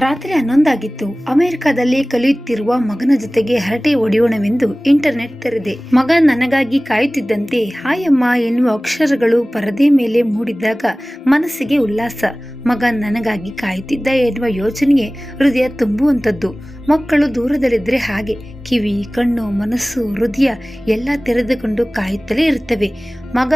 ರಾತ್ರಿ ಹನ್ನೊಂದಾಗಿತ್ತು. ಅಮೆರಿಕದಲ್ಲಿ ಕಲಿಯುತ್ತಿರುವ ಮಗನ ಜೊತೆಗೆ ಹರಟೆ ಹೊಡೆಯೋಣವೆಂದು ಇಂಟರ್ನೆಟ್ ತೆರೆದೆ. ಮಗ ನನಗಾಗಿ ಕಾಯುತ್ತಿದ್ದಂತೆ ಹಾಯಮ್ಮ ಎನ್ನುವ ಅಕ್ಷರಗಳು ಪರದೆ ಮೇಲೆ ಮೂಡಿದಾಗ ಮನಸ್ಸಿಗೆ ಉಲ್ಲಾಸ. ಮಗ ನನಗಾಗಿ ಕಾಯುತ್ತಿದ್ದ ಎನ್ನುವ ಯೋಚನೆಯೇ ಹೃದಯ ತುಂಬುವಂಥದ್ದು. ಮಕ್ಕಳು ದೂರದಲ್ಲಿದ್ದರೆ ಹಾಗೆ. ಕಿವಿ, ಕಣ್ಣು, ಮನಸ್ಸು, ಹೃದಯ ಎಲ್ಲ ತೆರೆದುಕೊಂಡು ಕಾಯುತ್ತಲೇ ಇರುತ್ತವೆ. ಮಗ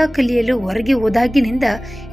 ಕಲಿಯಲು ಹೊರಗೆ ಹೋದಾಗಿನಿಂದ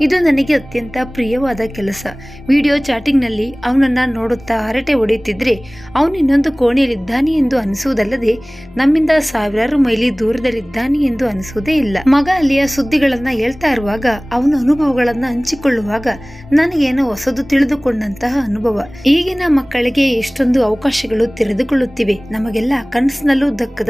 ಇದು ನನಗೆ ಅತ್ಯಂತ ಪ್ರಿಯವಾದ ಕೆಲಸ. ವಿಡಿಯೋ ಚಾಟಿಂಗ್ನಲ್ಲಿ ಅವನನ್ನು ನೋಡುತ್ತಾ ಹರಟೆ ಹೊಡೆಯುತ್ತಿದ್ದರೆ ಅವನು ಇನ್ನೊಂದು ಕೋಣೆಯಲ್ಲಿದ್ದಾನೆ ಎಂದು ಅನಿಸುವುದಲ್ಲದೆ ನಮ್ಮಿಂದ ಸಾವಿರಾರು ಮೈಲಿ ದೂರದಲ್ಲಿದ್ದಾನೆ ಎಂದು ಅನಿಸುವುದೇ ಇಲ್ಲ. ಮಗ ಅಲ್ಲಿಯ ಸುದ್ದಿಗಳನ್ನು ಹೇಳ್ತಾ ಇರುವಾಗ ಅವನ ಅನುಭವಗಳನ್ನು ಹಂಚಿಕೊಳ್ಳುವಾಗ ನನಗೇನೋ ಹೊಸದು ತಿಳಿದುಕೊಂಡಂತಹ ಅನುಭವ. ಈಗಿನ ಮಕ್ಕಳಿಗೆ ಎಷ್ಟೊಂದು ಅವಕಾಶಗಳು ತೆರೆದುಕೊಳ್ಳುತ್ತಿವೆ. ನಮಗೆಲ್ಲ ಕನಸಿನಲ್ಲೂ ದಕ್ಕದ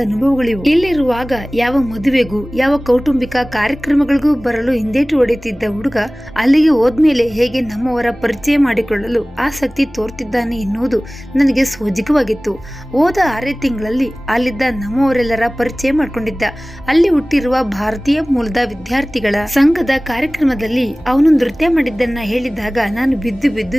ಅನುಭವಗಳಿವು. ಇಲ್ಲಿರುವಾಗ ಯಾವ ಮದುವೆಗೂ, ಯಾವ ಕೌಟುಂಬಿಕ ಕಾರ್ಯಕ್ರಮಗಳಿಗೂ ಬರಲು ಹಿಂದೇಟು ಹೊಡೆಯುತ್ತಿದ್ದ ಹುಡುಗ ಅಲ್ಲಿಗೆ ಹೋದ್ಮೇಲೆ ಹೇಗೆ ನಮ್ಮವರ ಪರಿಚಯ ಮಾಡಿಕೊಳ್ಳಲು ಆಸಕ್ತಿ ತೋರ್ತಿದ್ದಾನೆ ಎನ್ನುವುದು ನನಗೆ ಸೋಜಿಕವಾಗಿತ್ತು ಹೋದ ಆರೇ ತಿಂಗಳಲ್ಲಿ ಅಲ್ಲಿದ್ದ ನಮ್ಮವರೆಲ್ಲರ ಪರಿಚಯ ಮಾಡಿಕೊಂಡಿದ್ದ. ಅಲ್ಲಿ ಹುಟ್ಟಿರುವ ಭಾರತೀಯ ಮೂಲದ ವಿದ್ಯಾರ್ಥಿಗಳ ಸಂಘದ ಕಾರ್ಯಕ್ರಮದಲ್ಲಿ ಅವನು ನೃತ್ಯ ಮಾಡಿದ್ದನ್ನ ಹೇಳಿದಾಗ ನಾನು ಬಿದ್ದು ಬಿದ್ದು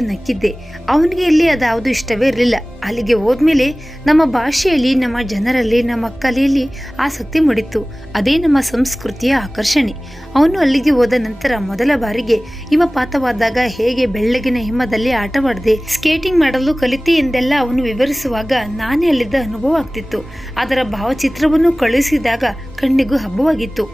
ನಕ್ಕಿದ್ದೆ. ಅವನಿಗೆ ಇಲ್ಲಿ ಅದಾವುದು ಇಷ್ಟವೇ ಇರಲಿಲ್ಲ. ಅಲ್ಲಿಗೆ ಹೋದ್ಮೇಲೆ ನಮ್ಮ ಭಾಷೆಯಲ್ಲಿ, ನಮ್ಮ ಜನರಲ್ಲಿ, ನಮ್ಮ ಕಲೆಯಲ್ಲಿ ಆಸಕ್ತಿ ಮೂಡಿತ್ತು. ಅದೇ ನಮ್ಮ ಸಂಸ್ಕೃತಿಯ ಆಕರ್ಷಣೆ. ಅವನು ಅಲ್ಲಿಗೆ ಹೋದ ನಂತರ ಮೊದಲ ಬಾರಿಗೆ ಹಿಮಪಾತವಾದಾಗ ಹೇಗೆ ಬೆಳ್ಳಗಿನ ಹಿಮದಲ್ಲಿ ಆಟವಾಡದೆ ಸ್ಕೇಟಿಂಗ್ ಮಾಡಲು ಕಲಿತೆ ಎಂದೆಲ್ಲ ಅವನು ವಿವರಿಸುವಾಗ ನಾನೇ ಅಲ್ಲಿದ್ದ ಅನುಭವ ಆಗ್ತಿತ್ತು. ಅದರ ಭಾವಚಿತ್ರವನ್ನು ಕಳುಹಿಸಿದಾಗ ಕಣ್ಣಿಗೂ ಹಬ್ಬವಾಗಿತ್ತು.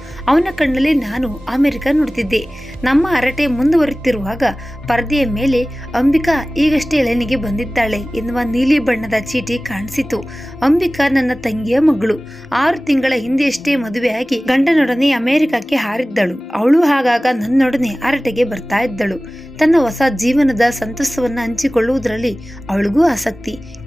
ಅವನ ಕಣ್ಣಲ್ಲಿ ನಾನು ಅಮೆರಿಕ ನೋಡ್ತಿದ್ದೆ. ನಮ್ಮ ಹರಟೆ ಮುಂದುವರಿತಿರುವಾಗ ಪರದೆಯ ಮೇಲೆ ಅಂಬಿಕಾ ಈಗಷ್ಟೇ ಎಳೆನಿಗೆ ಬಂದಿದ್ದಾಳೆ ಎನ್ನುವ ನೀಲಿ ಬಣ್ಣದ ಚೀಟಿ ಕಾಣಿಸಿತು. ಅಂಬಿಕಾ ನನ್ನ ತಂಗಿಯ ಮಗಳು. ಆರು ತಿಂಗಳ ಹಿಂದೆಯಷ್ಟೇ ಮದುವೆಯಾಗಿ ಗಂಡನೊಡನೆ ಅಮೆರಿಕಕ್ಕೆ ಹಾರಿದ್ದಳು. ಅವಳು ಹಾಗಾಗ ನನ್ನೊಡನೆ ಹರಟೆಗೆ ಬರ್ತಾ ಇದ್ದಳು. ತನ್ನ ಹೊಸ ಜೀವನದ ಸಂತಸವನ್ನು ಹಂಚಿಕೊಳ್ಳುವುದರಲ್ಲಿ ಅವಳಿಗೂ ಆಸಕ್ತಿ,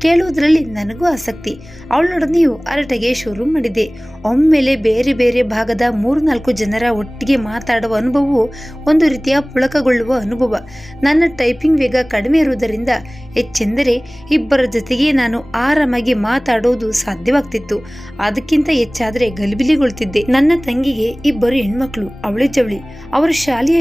ಕೇಳುವುದರಲ್ಲಿ ನನಗೂ ಆಸಕ್ತಿ. ಅವಳೊಡನೆಯೂ ಹರಟೆಗೆ ಶುರು ಮಾಡಿದೆ ಒಮ್ಮೆಲೆ ಬೇರೆ ಬೇರೆ ಭಾಗದ ಮೂರು ನಾಲ್ಕು ಜನರ ಒಟ್ಟಿಗೆ ಮಾತಾಡುವ ಅನುಭವವು ಒಂದು ರೀತಿಯ ಪುಳಕಗೊಳ್ಳುವ ಅನುಭವ. ನನ್ನ ಟೈಪಿಂಗ್ ವೇಗ ಕಡಿಮೆ ಇರುವುದರಿಂದ ಹೆಚ್ಚೆಂದರೆ ಇಬ್ಬರ ಜೊತೆಗೆ ನಾನು ಆರಾಮಾಗಿ ಮಾತಾಡುವುದು ಸಾಧ್ಯವಾಗ್ತಿತ್ತು. ಅದಕ್ಕಿಂತ ಹೆಚ್ಚಾದರೆ ಗಲಿಬಿಲಿಗೊಳ್ತಿದ್ದೆ. ನನ್ನ ತಂಗಿಗೆ ಇಬ್ಬರು ಹೆಣ್ಮಕ್ಳು, ಅವಳಿ ಜವಳಿ. ಅವರ ಶಾಲೆಯ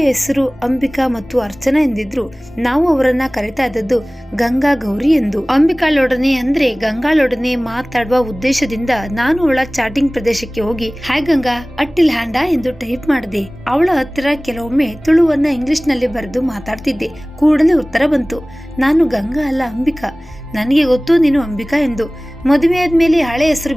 ಹೆಸರು ಅಂಬಿಕಾ ಮತ್ತು ಅರ್ಚನಾ ಎಂದಿದ್ರು ನಾವು ಅವರನ್ನ ಕರಿತಾ ಇದ್ದದ್ದು ಗಂಗಾ ಗೌರಿ ಎಂದು. ಅಂಬಿಕಾಳೊಡನೆ ಅಂದ್ರೆ ಗಂಗಾಳೊಡನೆ ಮಾತಾಡುವ ಉದ್ದೇಶದಿಂದ ನಾನು ಅವಳ ಚಾಟಿಂಗ್ ಪ್ರದೇಶಕ್ಕೆ ಹೋಗಿ, ಹಾಯ್ ಗಂಗಾ, ಅಟ್ಟಿಲ್ ಹ್ಯಾಂಡಾ? ಎಂದು ಟೈಪ್ ಮಾಡಿದೆ. ಅವಳ ಹತ್ತಿರ ಕೆಲವೊಮ್ಮೆ ತುಳುವನ್ನ ಇಂಗ್ಲಿಷ್ನಲ್ಲಿ ಬರೆದು ಮಾತಾಡ್ತಿದ್ದೆ. ಕೂಡಲೇ ಉತ್ತರ ಬಂತು. ನಾನು ಗಂಗಾ ಅಲ್ಲ, ಅಂಬಿಕಾ. ನನಗೆ ಗೊತ್ತು ನೀನು ಅಂಬಿಕಾ ಎಂದು. ಮದುವೆಯಾದ ಮೇಲೆ ಹಳೆ ಹೆಸರು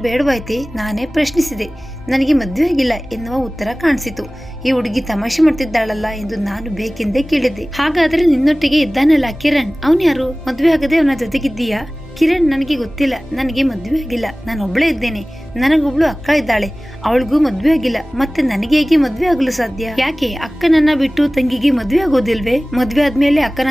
ಬೇಡವಾಯ್ತಿ? ನಾನೇ ಪ್ರಶ್ನಿಸಿದೆ. ನನಗೆ ಮದುವೆ ಆಗಿಲ್ಲ ಎನ್ನುವ ಉತ್ತರ ಕಾಣಿಸಿತು. ಈ ಹುಡುಗಿ ತಮಾಷೆ ಮಾಡ್ತಿದ್ದಾಳಲ್ಲ ಎಂದು ನಾನು ಬೇಕೆಂದೇ ಕೇಳಿದ್ದೆ. ಹಾಗಾದ್ರೆ ನಿನ್ನೊಟ್ಟಿಗೆ ಇದ್ದಾನಲ್ಲ ಕಿರಣ್. ಅವನು ಯಾರು ಮದುವೆ ಆಗದೆ ಅವನ ಜೊತೆಗಿದ್ದೀಯಾ? ಕಿರಣ್ ನನಗೆ ಗೊತ್ತಿಲ್ಲ, ನನಗೆ ಮದುವೆ ಆಗಿಲ್ಲ. ನಾನು ಒಬ್ಬಳೇ ಇದ್ದೇನೆ. ನನಗೊಬ್ಳು ಅಕ್ಕ ಇದ್ದಾಳೆ. ಅವಳಿಗೂ ಮದುವೆ ಆಗಿಲ್ಲ. ಮತ್ತೆ ನನಗೆ ಹೇಗೆ ಮದುವೆ ಆಗಲು ಸಾಧ್ಯ? ಯಾಕೆ? ಅಕ್ಕನನ್ನ ಬಿಟ್ಟು ತಂಗಿಗೆ ಮದುವೆ ಆಗೋದಿಲ್ವೇ? ಮದುವೆ ಆದ್ಮೇಲೆ ಅಕ್ಕನ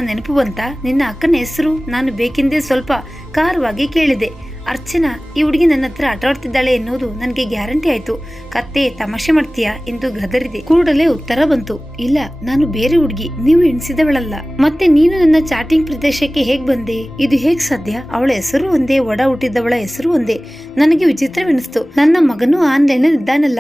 ನೆನಪು ಬಂತ? ನಿನ್ನ ಅಕ್ಕನ ಹೆಸರು ನಾನು ಬೇಕೆಂದೇ ಸ್ವಲ್ಪ ಕಾರವಾಗಿ ಕೇಳಿದೆ. ಅರ್ಚನಾ, ಈ ಹುಡುಗಿ ನನ್ನ ಹತ್ರ ಆಟಾಡ್ತಿದ್ದಾಳೆ ಎನ್ನುವುದು ನನಗೆ ಗ್ಯಾರಂಟಿ ಆಯ್ತು. ಕತ್ತೆ, ತಮಾಷೆ ಮಾಡ್ತೀಯಾ ಎಂದು ಗದರಿದೆ. ಕೂಡಲೇ ಉತ್ತರ ಬಂತು. ಇಲ್ಲ, ನಾನು ಬೇರೆ ಹುಡುಗಿ, ನೀವು ಎಣಿಸಿದವಳಲ್ಲ. ಮತ್ತೆ ನೀನು ನನ್ನ ಚಾಟಿಂಗ್ ಪ್ರದೇಶಕ್ಕೆ ಹೇಗ್ ಬಂದೆ? ಇದು ಹೇಗ್ ಸಾಧ್ಯ? ಅವಳ ಹೆಸರು ಒಂದೇ, ಒಡ ಹುಟ್ಟಿದವಳ ಹೆಸರು ಒಂದೇ. ನನಗೆ ವಿಚಿತ್ರವೆನಿಸ್ತು. ನನ್ನ ಮಗನು ಆನ್ಲೈನ್ ಇದ್ದಾನಲ್ಲ,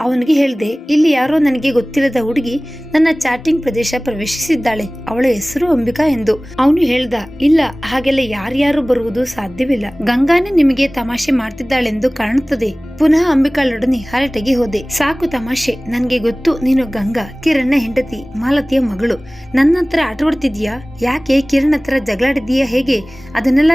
ಅವನಿಗೆ ಹೇಳಿದೆ, ಇಲ್ಲಿ ಯಾರೋ ನನಗೆ ಗೊತ್ತಿಲ್ಲದ ಹುಡುಗಿ ನನ್ನ ಚಾಟಿಂಗ್ ಪ್ರದೇಶ ಪ್ರವೇಶಿಸಿದ್ದಾಳೆ, ಅವಳ ಹೆಸರು ಅಂಬಿಕಾ ಎಂದು. ಅವನು ಹೇಳ್ದ, ಇಲ್ಲ, ಹಾಗೆಲ್ಲ ಯಾರ್ಯಾರು ಬರುವುದು ಸಾಧ್ಯವಿಲ್ಲ. ಗಂಗಾನೇ ನಿಮಗೆ ತಮಾಷೆ ಮಾಡ್ತಿದ್ದಾಳೆಂದು ಕಾಣುತ್ತದೆ. ಪುನಃ ಅಂಬಿಕಾಳೊಡನೆ ಹರಟೆಗೆ ಹೋದೆ. ಸಾಕು ತಮಾಷೆ, ನನಗೆ ಗೊತ್ತು ನೀನು ಗಂಗಾ, ಕಿರಣ್ನ ಹೆಂಡತಿ, ಮಾಲತಿಯ ಮಗಳು. ನನ್ನ ಹತ್ರ ಆಟವಾಡ್ತಿದ್ಯಾ ಯಾಕೆ ಕಿರಣ್ ಹತ್ರ ಜಗಳಾಡಿದ್ಯಾ ಹೇಗೆ? ಅದನ್ನೆಲ್ಲ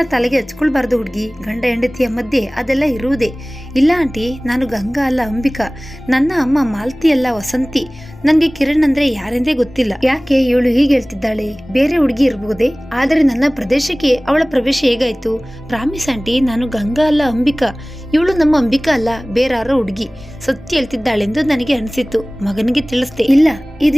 ತಲೆಗೆ ಹಚ್ಕೊಳ್ಬಾರ್ದು ಹುಡುಗಿ. ಗಂಡ ಹೆಂಡತಿಯ ಮಧ್ಯೆ ಅದೆಲ್ಲ ಇರುವುದೇ. ಇಲ್ಲ ಆಂಟಿ, ನಾನು ಗಂಗಾ ಅಲ್ಲ ಅಂಬಿಕಾ. ನನ್ನ ಅಮ್ಮ ಮಾಲತಿ ಅಲ್ಲ ವಸಂತಿ. ನನಗೆ ಕಿರಣ್ ಅಂದ್ರೆ ಯಾರೆಂದೇ ಗೊತ್ತಿಲ್ಲ. ಯಾಕೆ ಇವಳು ಹೀಗೆ ಹೇಳ್ತಿದ್ದಾಳೆ? ಬೇರೆ ಹುಡುಗಿ ಇರಬಹುದೇ ಆದರೆ ನನ್ನ ಪ್ರದೇಶಕ್ಕೆ ಅವಳ ಪ್ರವೇಶ ಹೇಗಾಯ್ತು? ಪ್ರಾಮಿಸ್ ಆಂಟಿ, ನಾನು ಗಂಗಾ ಅಲ್ಲ ಅಂಬಿಕಾ. ಇವಳು ನಮ್ಮ ಅಂಬಿಕಾ ಅಲ್ಲ. ಬೇರಾರೋ ಹುಡುಗಿ. ಸತ್ಯ ಹೇಳ್ತಿದ್ದಾಳೆಂದು ನನಗೆ ಅನಿಸಿತ್ತು. ಮಗನಿಗೆ ತಿಳಿಸ್ದೆ. ಇಲ್ಲ, ಇದು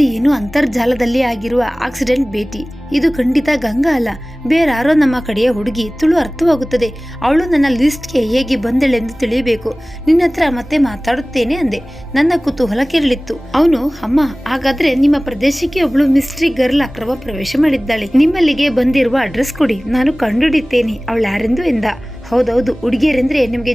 ಏನು ಅಂತರ್ಜಾಲದಲ್ಲಿ ಆಗಿರುವ ಆಕ್ಸಿಡೆಂಟ್ ಭೇಟಿ. ಇದು ಖಂಡಿತ ಗಂಗಾ ಅಲ್ಲ. ಬೇರಾರೋ ನಮ್ಮ ಕಡೆಯ ಹುಡುಗಿ. ತುಳು ಅರ್ಥವಾಗುತ್ತದೆ. ಅವಳು ನನ್ನ ಲಿಸ್ಟ್ಗೆ ಹೇಗೆ ಬಂದಳೆಂದು ತಿಳಿಯಬೇಕು. ನಿನ್ನ ಹತ್ರ ಮತ್ತೆ ಮಾತಾಡುತ್ತೇನೆ ಅಂದೆ. ನನ್ನ ಕುತೂಹಲ ಕೆರಳಿತ್ತು. ಅವನು, ಅಮ್ಮ, ಹಾಗಾದ್ರೆ ನಿಮ್ಮ ಪ್ರದೇಶಕ್ಕೆ ಒಬ್ಳು ಮಿಸ್ಟ್ರಿ ಗರ್ಲ್ ಅಕ್ರಮ ಪ್ರವೇಶ ಮಾಡಿದ್ದಾಳೆ. ನಿಮ್ಮಲ್ಲಿಗೆ ಬಂದಿರುವ ಅಡ್ರೆಸ್ ಕೊಡಿ. ನಾನು ಕಂಡುಹಿಡಿತೇನೆ. ಅವಳು ಯಾರೆಂದು ಎಂದ. ಹೌದೌದು, ಹುಡುಗಿಯರೆಂದರೆ ನಿಮಗೆ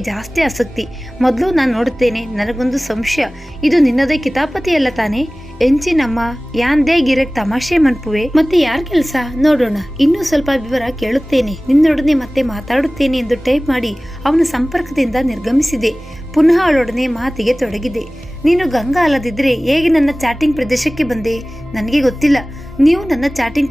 ಜಾಸ್ತಿ ಆಸಕ್ತಿ. ಮೊದಲು ನಾನು ನೋಡುತ್ತೇನೆ, ನನಗೊಂದು ಸಂಶಯ. ಇದು ನಿನ್ನದೇ ಕಿತಾಪತಿ ಅಲ್ಲ ತಾನೇ? ಎಂಚಿನಮ್ಮ ಯಾಂದೇ ಗಿರಕ್ ತಮಾಷೆ ಮನ್ಪುವೆ. ಮತ್ತೆ ಯಾರ ಕೆಲಸ? ನೋಡೋಣ. ಇನ್ನೂ ಸ್ವಲ್ಪ ವಿವರ ಕೇಳುತ್ತೇನೆ. ನಿನ್ನೊಡನೆ ಮತ್ತೆ ಮಾತಾಡುತ್ತೇನೆ ಎಂದು ಟೈಪ್ ಮಾಡಿ ಅವನ ಸಂಪರ್ಕದಿಂದ ನಿರ್ಗಮಿಸಿದೆ. ಪುನಃ ಅವಳೊಡನೆ ಮಾತಿಗೆ ತೊಡಗಿದೆ. ನೀನು ಗಂಗಾ ಅಲ್ಲದಿದ್ದರೆ ಹೇಗೆ ನನ್ನ ಚಾಟಿಂಗ್ ಪ್ರದೇಶಕ್ಕೆ ಬಂದೆ? ನನಗೆ ಗೊತ್ತಿಲ್ಲ. ನೀವು ನನ್ನ ಚಾಟಿಂಗ್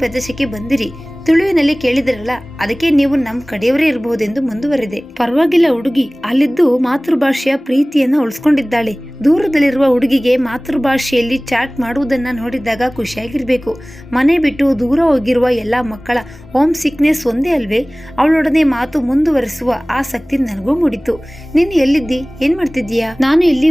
ಪ್ರದೇಶಕ್ಕೆ ಬಂದಿರಿ. ತುಳುವಿನಲ್ಲಿ ಕೇಳಿದಿರಲ್ಲ, ಅದಕ್ಕೆ ನೀವು ನಮ್ಮ ಕಡೆಯವರೇ ಇರಬಹುದೆಂದು ಮುಂದುವರೆದೆ. ಪರವಾಗಿಲ್ಲ ಹುಡುಗಿ, ಅಲ್ಲಿದ್ದು ಮಾತೃಭಾಷೆಯ ಪ್ರೀತಿಯನ್ನ ಉಳಿಸ್ಕೊಂಡಿದ್ದಾಳೆ. ದೂರದಲ್ಲಿರುವ ಹುಡುಗಿಗೆ ಮಾತೃಭಾಷೆಯಲ್ಲಿ ಚಾಟ್ ಮಾಡುವುದನ್ನು ನೋಡಿದಾಗ ಖುಷಿಯಾಗಿರ್ಬೇಕು. ಮನೆ ಬಿಟ್ಟು ದೂರ ಹೋಗಿರುವ ಎಲ್ಲ ಮಕ್ಕಳ ಹೋಮ್ ಸಿಕ್ನೆಸ್ ಒಂದೇ ಅಲ್ವೇ? ಅವಳೊಡನೆ ಮಾತು ಮುಂದುವರೆಸುವ ಆಸಕ್ತಿ ನನಗೂ ಮೂಡಿತು. ನೀನು ಎಲ್ಲಿದ್ದಿ? ಏನು ಮಾಡ್ತಿದ್ದೀಯಾ? ನಾನು ಇಲ್ಲಿ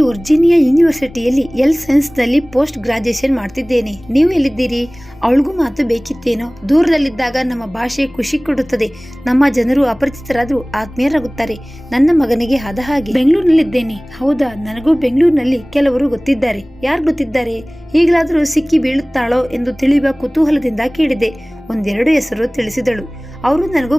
ವರ್ಜೀನಿಯಾ ಯೂನಿವರ್ಸಿಟಿಯಲ್ಲಿ ಎಲ್ ಸೈನ್ಸ್ನಲ್ಲಿ ಪೋಸ್ಟ್ ಗ್ರಾಜುಯೇಷನ್ ಮಾಡ್ತಿದ್ದೇನೆ. ನೀವು ಎಲ್ಲಿದ್ದೀರಿ? ಅವಳಿಗೂ ಮಾತು ಬೇಕಿತ್ತೇನೋ? ದೂರದಲ್ಲಿದ್ದಾಗ ನಮ್ಮ ಭಾಷೆ ಖುಷಿ ಕೊಡುತ್ತದೆ. ನಮ್ಮ ಜನರು ಅಪರಿಚಿತರಾದರೂ ಆತ್ಮೀಯರಾಗುತ್ತಾರೆ. ನನ್ನ ಮಗನಿಗೆ ಆದ ಹಾಗೆ. ಬೆಂಗಳೂರಿನಲ್ಲಿದ್ದೇನೆ. ಹೌದಾ? ನನಗೂ ಬೆಂಗಳೂರಿನಲ್ಲಿ ಕೆಲವರು ಗೊತ್ತಿದ್ದಾರೆ. ಯಾರು ಗೊತ್ತಿದ್ದಾರೆ? ಈಗಲಾದರೂ ಸಿಕ್ಕಿ ಬೀಳುತ್ತಾಳೋ ಎಂದು ತಿಳಿಯುವ ಕುತೂಹಲದಿಂದ ಕೇಳಿದೆ. ಒಂದೆರಡು ಹೆಸರು ತಿಳಿಸಿದಳು. ಅವರು ನನಗೂ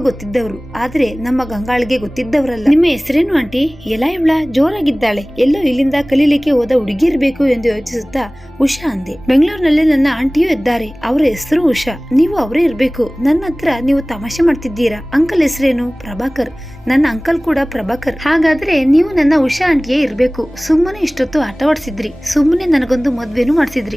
ಗೊತ್ತಿದ್ದವರು, ಆದ್ರೆ ನಮ್ಮ ಗಂಗಾಳಿಗೆ ಗೊತ್ತಿದ್ದವರಲ್ಲ. ನಿಮ್ಮ ಹೆಸರೇನು ಆಂಟಿ? ಎಲ್ಲ ಇವಳ ಜೋರಾಗಿದ್ದಾಳೆ. ಎಲ್ಲೋ ಇಲ್ಲಿಂದ ಕಲೀಲಿಕ್ಕೆ ಹೋದ ಹುಡುಗಿ ಇರಬೇಕು ಎಂದು ಯೋಚಿಸುತ್ತಾ ಉಷಾ ಅಂದೆ. ಬೆಂಗಳೂರಿನಲ್ಲಿ ನನ್ನ ಆಂಟಿಯೂ ಇದ್ದಾರೆ. ಅವರ ಹೆಸರು ಉಷಾ. ನೀವು ಅವರೇ ಇರಬೇಕು. ನನ್ನ ಹತ್ರ ನೀವು ತಮಾಷೆ ಮಾಡ್ತಿದ್ದೀರಾ? ಅಂಕಲ್ ಹೆಸರೇನು? ಪ್ರಭಾಕರ್. ನನ್ನ ಅಂಕಲ್ ಕೂಡ ಪ್ರಭಾಕರ್. ಹಾಗಾದ್ರೆ ನೀವು ನನ್ನ ಉಷಾ ಆಂಟಿಯೇ ಇರಬೇಕು. ಸುಮ್ಮನೆ ಇಷ್ಟೊತ್ತು ಆಟವಾಡ್ಸಿದ್ರಿ ಸುಮ್ಮನೆ ನನಗೊಂದು ಮದ್ವೆನೂ ಮಾಡಿಸಿದ್ರಿ.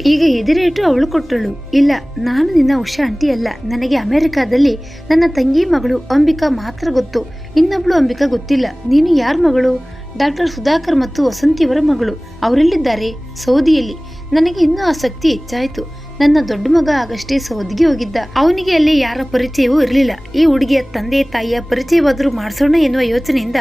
ಈಗ ಎದುರೇಟು ಅವಳು ಕೊಟ್ಟಳು. ಇಲ್ಲ, ನಾನು ನಿನ್ನ ಉಷಾ ಆಂಟಿ ಅಲ್ಲ. ನನಗೆ ಅಮೆರಿಕಾದಲ್ಲಿ ನನ್ನ ತಂಗಿ ಮಗಳು ಅಂಬಿಕಾ ಮಾತ್ರ ಗೊತ್ತು. ಇನ್ನೊಬ್ಳು ಅಂಬಿಕಾ ಗೊತ್ತಿಲ್ಲ. ನೀನು ಯಾರ ಮಗಳು? ಡಾಕ್ಟರ್ ಸುಧಾಕರ್ ಮತ್ತು ವಸಂತಿಯವರ ಮಗಳು. ಅವರೆಲ್ಲಿದ್ದಾರೆ? ಸೌದಿಯಲ್ಲಿ. ನನಗೆ ಇನ್ನೂ ಆಸಕ್ತಿ ಹೆಚ್ಚಾಯಿತು. ನನ್ನ ದೊಡ್ಡ ಮಗ ಆಗಷ್ಟೇ ಸೌದಿಗೆ ಹೋಗಿದ್ದ. ಅವನಿಗೆ ಅಲ್ಲಿ ಯಾರ ಪರಿಚಯವೂ ಇರಲಿಲ್ಲ. ಈ ಹುಡುಗಿಯ ತಂದೆ, ತಾಯಿಯ ಪರಿಚಯವಾದರೂ ಮಾಡಿಸೋಣ ಎನ್ನುವ ಯೋಚನೆಯಿಂದ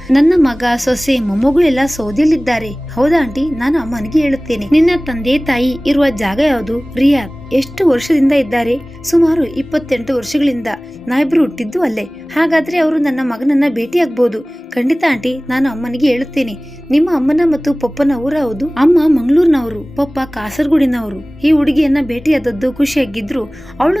ನನ್ನ ಮಗ, ಸೊಸೆ, ಮೊಮ್ಮಗಳೆಲ್ಲ ಸೌದಿಯಲ್ಲಿದ್ದಾರೆ. ಹೌದಾ ಆಂಟಿ? ನಾನು ಅಮ್ಮನಿಗೆ ಹೇಳುತ್ತೇನೆ. ನಿನ್ನ ತಂದೆ, ತಾಯಿ ಇರುವ ಜಾಗ ಯಾವುದು? ರಿಯಾದ್. ಎಷ್ಟು ವರ್ಷದಿಂದ ಇದ್ದಾರೆ? ಸುಮಾರು ಇಪ್ಪತ್ತೆಂಟು ವರ್ಷಗಳಿಂದ ನಾಯಿಬ್ರು ಹುಟ್ಟಿದ್ದು ಅಲ್ಲೇ. ಹಾಗಾದರೆ ಅವರು ನನ್ನ ಮಗನನ್ನ ಭೇಟಿಯಾಗಬಹುದು ಖಂಡಿತ ಆಂಟಿ, ನಾನು ಅಮ್ಮನಿಗೆ ಹೇಳುತ್ತೇನೆ. ನಿಮ್ಮ ಅಮ್ಮನ ಮತ್ತು ಪಪ್ಪನ ಹೌದು? ಅಮ್ಮ ಮಂಗಳೂರಿನವರು, ಪಪ್ಪ ಕಾಸರಗೋಡಿನವರು. ಈ ಹುಡುಗಿಯನ್ನ ಭೇಟಿಯಾದದ್ದು ಖುಷಿಯಾಗಿದ್ರು. ಅವಳು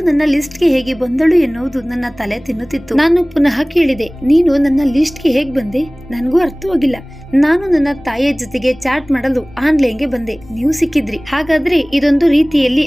ನನ್ನ ಲಿಸ್ಟ್ಗೆ ಹೇಗೆ ಬಂದಳು ಎನ್ನುವುದು ನನ್ನ ತಲೆ ತಿನ್ನುತ್ತಿತ್ತು. ನಾನು ಪುನಃ ಕೇಳಿದೆ, ನೀನು ನನ್ನ ಲಿಸ್ಟ್ಗೆ ಹೇಗೆ ಬಂದೆ? ನನಗೂ ಅರ್ಥವಾಗಿಲ್ಲ. ನಾನು ನನ್ನ ತಾಯಿಯ ಜೊತೆಗೆ ಚಾಟ್ ಮಾಡಲು ಆನ್ಲೈನ್ಗೆ ಬಂದೆ. ನೀವು ಸಿಕ್ಕಿದ್ರಿ. ಹಾಗಾದ್ರೆ ಇದೊಂದು ರೀತಿಯಲ್ಲಿ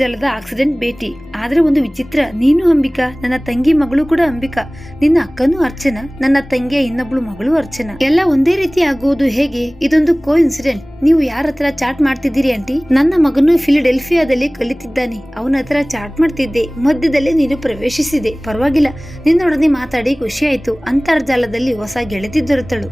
ಅಂತರ್ಜಾಲದ ಆಕ್ಸಿಡೆಂಟ್ ಭೇಟಿ. ಆದ್ರೆ ಒಂದು ವಿಚಿತ್ರ, ನೀನು ಅಂಬಿಕಾ, ನನ್ನ ತಂಗಿ ಮಗಳು ಕೂಡ ಅಂಬಿಕಾ. ನಿನ್ನ ಅಕ್ಕನೂ ಅರ್ಚನಾ, ನನ್ನ ತಂಗಿಯ ಇನ್ನೊಬ್ಳು ಮಗಳು ಅರ್ಚನಾ. ಎಲ್ಲ ಒಂದೇ ರೀತಿ ಆಗುವುದು ಹೇಗೆ? ಇದೊಂದು ಕೋ ಇನ್ಸಿಡೆಂಟ್ ನೀವು ಯಾರ ಹತ್ರ ಚಾಟ್ ಮಾಡ್ತಿದ್ದೀರಿ ಆಂಟಿ? ನನ್ನ ಮಗನು ಫಿಲಿಡೆಲ್ಫಿಯಾದಲ್ಲಿ ಕಲಿತಿದ್ದಾನೆ. ಅವನ ಹತ್ರ ಚಾಟ್ ಮಾಡ್ತಿದ್ದೆ. ಮಧ್ಯದಲ್ಲೇ ನೀನು ಪ್ರವೇಶಿಸಿದೆ. ಪರವಾಗಿಲ್ಲ. ನಿನ್ನೊಡನೆ ಮಾತಾಡಿ ಖುಷಿ ಆಯ್ತು. ಅಂತರ್ಜಾಲದಲ್ಲಿ ಹೊಸ ಗೆಳತಿ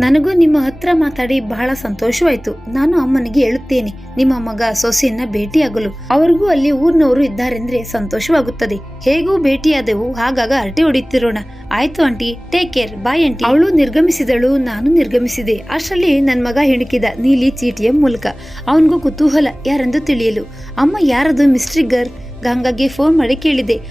ನನಗೂ ನಿಮ್ಮ ಹತ್ರ ಮಾತಾಡಿ ಬಹಳ ಸಂತೋಷವಾಯ್ತು. ನಾನು ಅಮ್ಮನಿಗೆ ಹೇಳುತ್ತೇನೆ. ನಿಮ್ಮ ಮಗ ಸೊಸೆಯನ್ನ ಭೇಟಿಯಾಗಲು. ಅವರಿಗೂ ಅಲ್ಲಿ ಊರಿನವರು ಇದ್ದಾರೆಂದ್ರೆ ಸಂತೋಷವಾಗುತ್ತದೆ. ಹೇಗೂ ಭೇಟಿಯಾದೆವು, ಹಾಗಾಗ ಹರಟೆ ಹೊಡಿತಿರೋಣ. ಆಯ್ತು aunty take care bye aunty. ಅವಳು ನಿರ್ಗಮಿಸಿದಳು, ನಾನು ನಿರ್ಗಮಿಸಿದೆ. ಅಷ್ಟರಲ್ಲಿ ನನ್ನ ಮಗ ಹೆಣಕಿದ ನೀಲಿ ಚೀಟಿಯ ಮೂಲಕ. ಅವನಿಗೂ ಕುತೂಹಲ, ಯಾರೆಂದು ತಿಳಿಯಲು. ಅಮ್ಮ ಯಾರದು ಮಿಸ್ಟ್ರಿ ಗರ್ ಗಂಗಾಗೆ ಫೋನ್ ಮಾಡಿ ಕೇಳಿದೆ.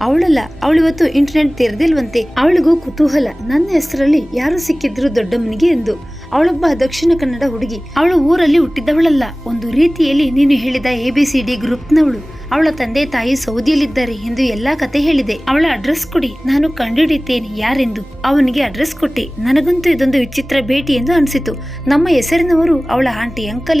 ಅವಳಲ್ಲ ಅವಳಿವತ್ತು ಇಂಟರ್ನೆಟ್ ತೆರೆದಿಲ್ವಂತೆ. ಅವಳಿಗೂ ಕುತೂಹಲ, ನನ್ನ ಹೆಸರಲ್ಲಿ ಯಾರು ಸಿಕ್ಕಿದ್ರು ದೊಡ್ಡಮ್ಮನಿಗೆ ಎಂದು. ಅವಳೊಬ್ಬ ದಕ್ಷಿಣ ಕನ್ನಡ ಹುಡುಗಿ. ಅವಳು ಊರಲ್ಲಿ ಹುಟ್ಟಿದವಳಲ್ಲ. ಒಂದು ರೀತಿಯಲ್ಲಿ ನೀನು ಹೇಳಿದ ಎ ಬಿ ಸಿ ಡಿ ಗ್ರೂಪ್ನವಳು ಅವಳ ತಂದೆ ತಾಯಿ ಸೌದಿಯಲ್ಲಿದ್ದಾರೆ ಎಂದು ಎಲ್ಲಾ ಕತೆ ಹೇಳಿದೆ. ಅವಳ ಅಡ್ರೆಸ್ ಕೊಡಿ, ನಾನು ಕಂಡುಹಿಡಿಯುತ್ತೇನೆ ಯಾರೆಂದು? ಅವನಿಗೆ ಅಡ್ರೆಸ್ ಕೊಟ್ಟೆ. ನನಗಂತೂ ಇದೊಂದು ವಿಚಿತ್ರ ಭೇಟಿ ಎಂದು ಅನಿಸಿತು. ನಮ್ಮ ಹೆಸರಿನವರು ಅವಳ ಆಂಟಿ, ಅಂಕಲ್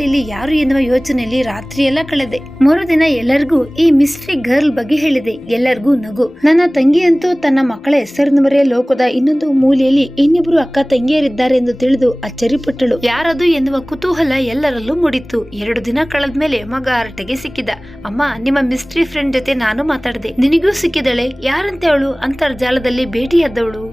ಇಲ್ಲಿ ಯಾರು ಎನ್ನುವ ಯೋಚನೆಯಲ್ಲಿ ರಾತ್ರಿಯೆಲ್ಲ ಕಳೆದೆ. ಮರುದಿನ ಎಲ್ಲರಿಗೂ ಈ ಮಿಸ್ಟ್ರಿ ಗರ್ಲ್ ಬಗ್ಗೆ ಹೇಳಿದೆ. ಎಲ್ಲರಿಗೂ ನಗು. ನನ್ನ ತಂಗಿಯಂತೂ ತನ್ನ ಮಕ್ಕಳ ಹೆಸರಿನವರೇ ಲೋಕದ ಇನ್ನೊಂದು ಮೂಲೆಯಲ್ಲಿ ಇನ್ನಿಬ್ಬರು ಅಕ್ಕ ತಂಗಿಯರಿದ್ದಾರೆ ಎಂದು ತಿಳಿದು ಅಚ್ಚರಿಪಟ್ಟಳು. ಯಾರದು ಎನ್ನುವ ಕುತೂಹಲ ಎಲ್ಲರಲ್ಲೂ ಮೂಡಿತ್ತು. ಎರಡು ದಿನ ಕಳೆದ್ಮೇಲೆ ಮಗ ಹರಟೆಗೆ ಸಿಕ್ಕಿದ. ಅಮ್ಮ, ನಿಮ್ಮ ಮಿಸ್ಟ್ರಿ ಫ್ರೆಂಡ್ ಜೊತೆ ನಾನು ಮಾತಾಡಿದೆ. ನಿನಗೂ ಸಿಕ್ಕಿದಳೆ? ಯಾರಂತೆ ಅವಳು? ಅಂತರ್ಜಾಲದಲ್ಲಿ ಭೇಟಿಯಾದವಳು.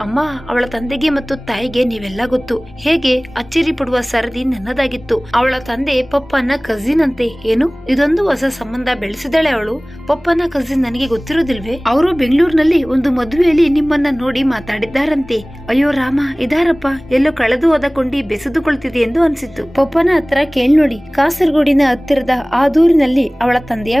ಅಮ್ಮ, ಅವಳ ತಂದೆಗೆ ಮತ್ತು ತಾಯಿಗೆ ನೀವೆಲ್ಲ ಗೊತ್ತು. ಹೇಗೆ? ಅಚ್ಚರಿ ಪಡುವ ಸರದಿ ನನ್ನದಾಗಿತ್ತು. ಅವಳ ತಂದೆ ಪಪ್ಪನ ಕಸಿನ್ ಅಂತೆ. ಏನು? ಇದೊಂದು ಹೊಸ ಸಂಬಂಧ ಬೆಳೆಸಿದಳೆ ಅವಳು. ಪಪ್ಪನ ಕಸಿನ್ ನನಗೆ ಗೊತ್ತಿರೋದಿಲ್ವೇ? ಅವರು ಬೆಂಗಳೂರಿನಲ್ಲಿ ಒಂದು ಮದುವೆಯಲ್ಲಿ ನಿಮ್ಮನ್ನ ನೋಡಿ ಮಾತಾಡಿದ್ದಾರಂತೆ. ಅಯ್ಯೋ ರಾಮ, ಇದಾರಪ್ಪ. ಎಲ್ಲೋ ಕಳೆದು ಹೋದ ಕೊಂಡಿ ಬೆಸೆದುಕೊಳ್ತಿದೆ ಎಂದು ಅನ್ಸಿತ್ತು. ಪಪ್ಪನ ಹತ್ರ ಕೇಳ್ ನೋಡಿ. ಕಾಸರಗೋಡಿನ ಹತ್ತಿರದ ಆ ದೂರಿನಲ್ಲಿ ಅವಳ ತಂದೆಯ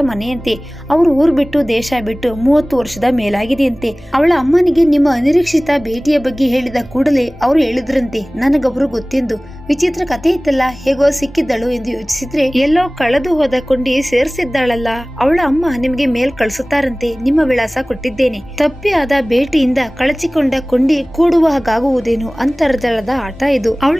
ಮನೆಯಂತೆ ಹೇಳಿದ್ರಂತೆ ಅವರು ಊರು ಬಿಟ್ಟು ದೇಶ ಬಿಟ್ಟು ಮೂವತ್ತು ವರ್ಷದ ಮೇಲಾಗಿದೆಯಂತೆ ಅವಳ ಅಮ್ಮನಿಗೆ ನಿಮ್ಮ ಅನಿರೀಕ್ಷಿತ ಭೇಟಿಯ ಬಗ್ಗೆ ಹೇಳಿದ ಕೂಡಲೇ ಅವರು ಹೇಳಿದ್ರಂತೆ. ನನಗೊಬ್ರು ಗೊತ್ತೆಂದು. ವಿಚಿತ್ರ ಕಥೆ ಇತ್ತಲ್ಲ, ಹೇಗೋ ಸಿಕ್ಕಿದ್ದಳು ಎಂದು ಯೋಚಿಸಿದ್ರೆ ಎಲ್ಲೋ ಕಳೆದು ಹೋದ ಕೊಂಡಿ ಸೇರಿಸಿದ್ದಾಳಲ್ಲ. ಅವಳ ಅಮ್ಮ ನಿಮಗೆ ಮೇಲ್ ಕಳಿಸುತ್ತಾರಂತೆ. ನಿಮ್ಮ ವಿಳಾಸ ಕೊಟ್ಟಿದ್ದೇನೆ. ತಪ್ಪಿ ಆದ ಭೇಟಿಯಿಂದ ಕಳಚಿಕೊಂಡ ಕೊಂಡಿ ಕೂಡುವ ಹಾಗಾಗುವುದೇನು? ಅಂತರ್ಜಾಲದ ಆಟ ಇದು. ಅವಳ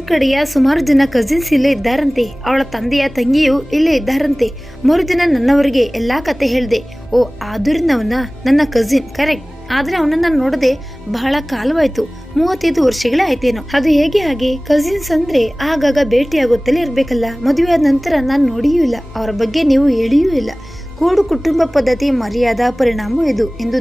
ಕಡೆಯ ಸುಮಾರು ಜನ ಕಸಿನ್ಸ್ ಇಲ್ಲೇ ಇದ್ದಾರಂತೆ. ಅವಳ ತಂದೆಯ ತಂಗಿಯು ಇಲ್ಲೇ ಇದ್ದಾರಂತೆ. ಮರುದಿನ ನನ್ನವರಿಗೆ ಎಲ್ಲಾ ಕತೆ ಹೇಳಿದೆ, ಓ, ಆದುರಿನವನ ನನ್ನ ಕಸಿನ್ ಕರೆಕ್ಟ್ ಆದ್ರೆ ಅವನನ್ನ ನೋಡದೆ ಬಹಳ ಕಾಲವಾಯ್ತು. ಮೂವತ್ತೈದು ವರ್ಷಗಳೇ ಆಯ್ತೇನೋ. ಅದು ಹೇಗೆ ಹಾಗೆ? ಕಸಿನ್ಸ್ ಅಂದ್ರೆ ಆಗಾಗ ಭೇಟಿಯಾಗುತ್ತಲೇ ಇರ್ಬೇಕಲ್ಲ. ಮದುವೆ ಆದ ನಂತರ ನಾನು ನೋಡಿಯೂ ಇಲ್ಲ. ಅವರ ಬಗ್ಗೆ ನೀವು ಹೇಳಿಯೂ ಇಲ್ಲ. ಕೂಡು ಕುಟುಂಬ ಪದ್ಧತಿ ಮರ್ಯಾದ ಪರಿಣಾಮ ಇದು ಎಂದು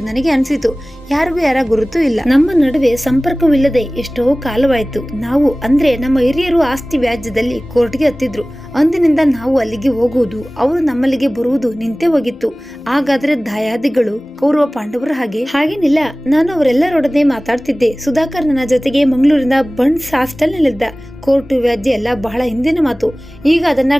ನನಗೆ ಅನಿಸಿತು. ಯಾರಿಗೂ ಯಾರ ಗುರುತು ಇಲ್ಲ. ನಮ್ಮ ನಡುವೆ ಸಂಪರ್ಕವಿಲ್ಲದೆ ಎಷ್ಟೋ ಕಾಲವಾಯಿತು. ನಾವು ಅಂದ್ರೆ ನಮ್ಮ ಹಿರಿಯರು ಆಸ್ತಿ ವ್ಯಾಜ್ಯದಲ್ಲಿ ಕೋರ್ಟ್ಗೆ ಹತ್ತಿದ್ರು. ಅಂದಿನಿಂದ ನಾವು ಅಲ್ಲಿಗೆ ಹೋಗುವುದು, ಅವರು ನಮ್ಮಲ್ಲಿಗೆ ಬರುವುದು ನಿಂತೇ ಹೋಗಿತ್ತು. ಹಾಗಾದ್ರೆ ದಾಯಾದಿಗಳು, ಕೌರವ ಪಾಂಡವರ ಹಾಗೆ? ಹಾಗೇನಿಲ್ಲ, ನಾನು ಅವರೆಲ್ಲರೊಡನೆ ಮಾತಾಡ್ತಿದ್ದೆ. ಸುಧಾಕರ್ ನನ್ನ ಜೊತೆಗೆ ಮಂಗಳೂರಿನ ಬಂಡ್ಸ್ ಹಾಸ್ಟೆಲ್ನಲ್ಲಿದ್ದ ಕೋರ್ಟು ವ್ಯಾಜ್ಯ ಎಲ್ಲ ಬಹಳ ಹಿಂದಿನ ಮಾತು. ಈಗ ಅದನ್ನ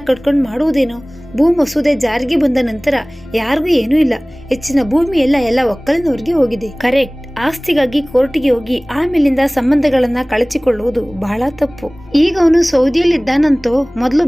ಕಟ್ಕೊಂಡು ಮಾಡುವುದೇನೋ? ಭೂ ಮಸೂದೆ ಜಾರಿಗೆ ಬಂದ ನಂತರ ಯಾರಿಗೂ ಏನೂ ಇಲ್ಲ. ಹೆಚ್ಚಿನ ಭೂಮಿ ಎಲ್ಲ ಎಲ್ಲ ಒಕ್ಕಲಿನವರಿಗೆ ಹೋಗಿದೆ. ಕರೆಕ್ಟ್. ಆಸ್ತಿಗಾಗಿ ಕೋರ್ಟಿಗೆ ಹೋಗಿ ಆಮೇಲಿಂದ ಸಂಬಂಧಗಳನ್ನ ಕಳಚಿಕೊಳ್ಳುವುದು ಬಹಳ ತಪ್ಪು. ಈಗ ಅವನು ಸೌದಿಯಲ್ಲಿದ್ದಾನಂತೋ, ಮೊದಲು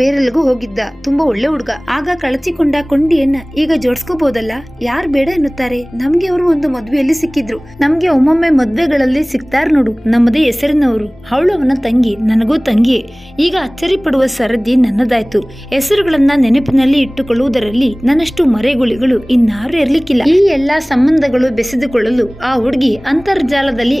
ಹೋಗಿದ್ದ. ತುಂಬಾ ಒಳ್ಳೆ ಹುಡುಗ. ಆಗ ಕಳಚಿಕೊಂಡ ಕೊಂಡಿಯನ್ನ ಈಗ ಜೋಡಿಸ್ಕೋಬಹುದಲ್ಲ ಯಾರು ಬೇಡ ಎನ್ನುತ್ತಾರೆ. ನಮ್ಗೆ ಅವರು ಒಂದು ಮದ್ವೆಯಲ್ಲಿ ಸಿಕ್ಕಿದ್ರು. ನಮ್ಗೆ ಒಮ್ಮೊಮ್ಮೆ ಮದ್ವೆಗಳಲ್ಲಿ ಸಿಗ್ತಾರ ನೋಡು. ನಮ್ಮದೇ ಹೆಸರಿನವರು. ಅವಳು ಅವನ ತಂಗಿ. ನನಗೂ ತಂಗಿ ಈಗ ಅಚ್ಚರಿ ಪಡುವ ಸರದಿ ನನ್ನದಾಯ್ತು. ಹೆಸರುಗಳನ್ನ ನೆನಪಿನಲ್ಲಿ ಇಟ್ಟುಕೊಳ್ಳುವುದರಲ್ಲಿ ನನ್ನಷ್ಟು ಮರೆಗುಳಿಗಳು ಇನ್ನಾರು ಇರ್ಲಿಕ್ಕಿಲ್ಲ. ಈ ಎಲ್ಲಾ ಸಂಬಂಧಗಳು ಬೆಸೆದುಕೊಳ್ಳಲು ಆ ಹುಡುಗಿ ಅಂತರ್ಜಾಲದಲ್ಲಿ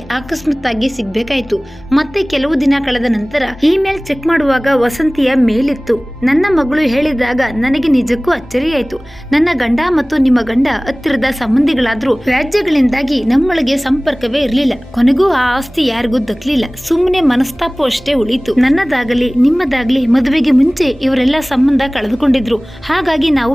ಆಕಸ್ಮಾತ್ತಾಗಿ ಸಿಗ್ಬೇಕಾಯ್ತು. ಮತ್ತೆ ಕೆಲವು ದಿನ ಕಳೆದ ನಂತರ ಇಮೇಲ್ ಚೆಕ್ ಮಾಡುವಾಗ ವಸಂತಿಯ ಮೇಲಿತ್ತು. ನನ್ನ ಮಗಳು ಹೇಳಿದಾಗ ನನಗೆ ನಿಜಕ್ಕೂ ಅಚ್ಚರಿಯಾಯಿತು. ನನ್ನ ಗಂಡ ಮತ್ತು ನಿಮ್ಮ ಗಂಡ ಹತ್ತಿರದ ಸಂಬಂಧಿಗಳಾದರೂ ವ್ಯಾಜ್ಯಗಳಿಂದಾಗಿ ನಮ್ಮೊಳಗೆ ಸಂಪರ್ಕವೇ ಇರಲಿಲ್ಲ. ಕೊನೆಗೂ ಆ ಆಸ್ತಿ ಯಾರಿಗೂ ದಕ್ಕಲಿಲ್ಲ ಸುಮ್ಮನೆ ಮನಸ್ತಾಪ ಅಷ್ಟೇ ಉಳಿತು ನನ್ನದಾಗಲಿ, ನಿಮ್ಮದಾಗ್ಲಿ ಮದುವೆಗೆ ಮುಂಚೆ ಇವರೆಲ್ಲ ಸಂಬಂಧ ಕಳೆದುಕೊಂಡಿದ್ರು. ಹಾಗಾಗಿ ನಾವು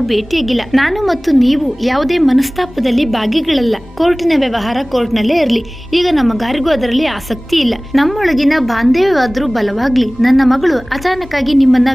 ಭೇಟಿಯಾಗಿಲ್ಲ. ನಾನು ಮತ್ತು ನೀವು ಯಾವುದೇ ಮನಸ್ತಾಪದಲ್ಲಿ ಭಾಗಿಗಳಲ್ಲ. ಕೋರ್ಟಿನ ವ್ಯವಹಾರ ಕೋರ್ಟ್ನಲ್ಲೇ ಇರಲಿ. ಈಗ ನಮಗಾರಿಗೂ ಅದರಲ್ಲಿ ಆಸಕ್ತಿ ಇಲ್ಲ. ನಮ್ಮೊಳಗಿನ ಬಾಂಧವ್ಯವಾದರೂ ಬಲವಾಗ್ಲಿ. ನನ್ನ ಮಗಳು ಅಚಾನಕ್ಕಾಗಿ ನಿಮ್ಮನ್ನ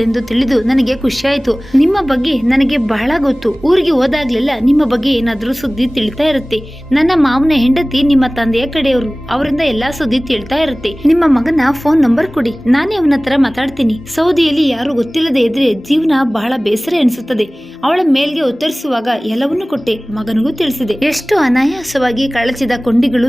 ಭೇಟಿಯಾದಳೆಂದು ತಿಳಿದು ನನಗೆ ಖುಷಿಯಾಯಿತು. ನಿಮ್ಮ ಬಗ್ಗೆ ನನಗೆ ಬಹಳ ಗೊತ್ತು. ಊರಿಗೆ ಹೋದಾಗ್ಲೆಲ್ಲ ನಿಮ್ಮ ಬಗ್ಗೆ ಏನಾದರೂ ಸುದ್ದಿ ತಿಳಿತಾ ಇರುತ್ತೆ. ನನ್ನ ಮಾವನ ಹೆಂಡತಿ ನಿಮ್ಮ ತಂದೆಯ ಕಡೆಯವರು, ಅವರಿಂದ ಎಲ್ಲಾ ಸುದ್ದಿ ತಿಳ್ತಾ ಇರುತ್ತೆ. ನಿಮ್ಮ ಮಗನ ಫೋನ್ ನಂಬರ್ ಕೊಡಿ. ನಾನೇ ಅವನ ಹತ್ರ ಮಾತಾಡ್ತೀನಿ. ಸೌದಿಯಲ್ಲಿ ಯಾರು ಗೊತ್ತಿಲ್ಲದೆ ಇದ್ರೆ ಜೀವನ ಬಹಳ ಬೇಸರ ಎನಿಸುತ್ತದೆ. ಅವಳ ಮೇಲ್ಗೆ ಉತ್ತರಿಸುವಾಗ ಎಲ್ಲವನ್ನೂ ಕೊಟ್ಟೆ. ಮಗನಿಗೂ ತಿಳಿಸಿದೆ. ಎಷ್ಟು ಅನಾಯಾಸವಾಗಿ ಕಳಚಿದ ಕೊಂಡಿಗಳು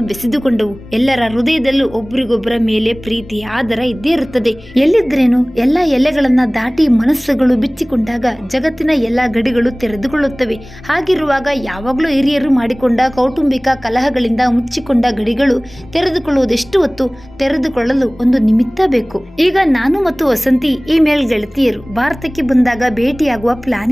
ಬೆಸೆದುಕೊಂಡವು. ಎಲ್ಲರ ಹೃದಯದಲ್ಲೂ ಒಬ್ಬರಿಗೊಬ್ಬರ ಮೇಲೆ ಪ್ರೀತಿ, ಆದರ ಇದ್ದೇ ಇರುತ್ತದೆ. ಎಲ್ಲಿದ್ರೇನು? ಎಲ್ಲ ಎಲೆಗಳನ್ನ ದಾಟಿ ಮನಸ್ಸುಗಳು ಬಿಚ್ಚಿಕೊಂಡಾಗ ಜಗತ್ತಿನ ಎಲ್ಲ ಗಡಿಗಳು ತೆರೆದುಕೊಳ್ಳುತ್ತವೆ. ಹಾಗಿರುವಾಗ ಯಾವಾಗಲೂ ಹಿರಿಯರು ಮಾಡಿಕೊಂಡ ಕೌಟುಂಬಿಕ ಕಲಹಗಳಿಂದ ಮುಚ್ಚಿಕೊಂಡ ಗಡಿಗಳು ತೆರೆದುಕೊಳ್ಳುವುದೆಷ್ಟು ಹೊತ್ತು ತೆರೆದುಕೊಳ್ಳಲು ಒಂದು ನಿಮಿತ್ತ ಬೇಕು. ಈಗ ನಾನು ಮತ್ತು ವಸಂತಿ ಈ ಮೇಲ್ ಗೆಳತಿಯರು ಭಾರತಕ್ಕೆ ಬಂದಾಗ ಭೇಟಿಯಾಗುವ ಪ್ಲಾನ್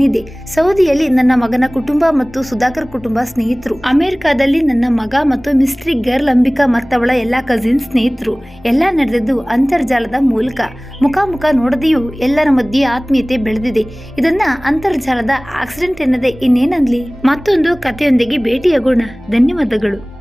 ಇದೆ. ಸೌದಿಯಲ್ಲಿ ನನ್ನ ಮಗನ ಕುಟುಂಬ ಮತ್ತು ಸುಧಾಕರ್ ಕುಟುಂಬ ಸ್ನೇಹಿತರು. ಅಮೆರಿಕಾದಲ್ಲಿ ನನ್ನ ಮಗ ಮತ್ತು ಮಿಸ್ಟ್ರಿ ಗರ್ಲ್ ಅಂಬಿಕಾ ಮತ್ತವಳ ಎಲ್ಲಾ ಕಸಿನ್ ಸ್ನೇಹಿತರು. ಎಲ್ಲ ನಡೆದದ್ದು ಅಂತರ್ಜಾಲದ ಮೂಲಕ. ಮುಖಾಮುಖ ನೋಡದೆಯೂ ಎಲ್ಲರ ಮಧ್ಯೆ ಆತ್ಮೀಯತೆ ಬೆಳೆದಿದೆ. ಇದನ್ನ ಅಂತರ್ಜಾಲದ ಆಕ್ಸಿಡೆಂಟ್ ಎನ್ನದೆ ಇನ್ನೇನನ್ಲಿ ಮತ್ತೊಂದು ಕಥೆಯೊಂದಿಗೆ ಭೇಟಿಯಾಗೋಣ. ಧನ್ಯವಾದಗಳು.